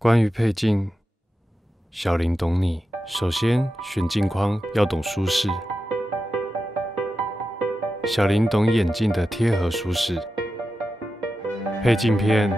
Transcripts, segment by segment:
关于配镜，小林懂你。首先选镜框要懂舒适，小林懂眼镜的贴合舒适。配镜片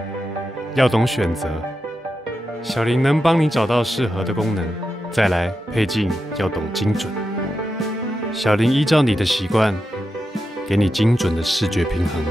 要懂选择，小林能帮你找到适合的功能。再来配镜要懂精准，小林依照你的习惯，给你精准的视觉平衡。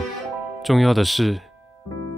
重要的是。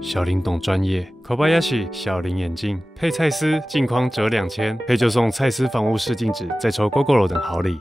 小林懂专业，Kobayashi 小林眼镜配蔡司镜框折两千，配就送蔡司防雾式镜纸，再抽 GoGoRo 等好礼。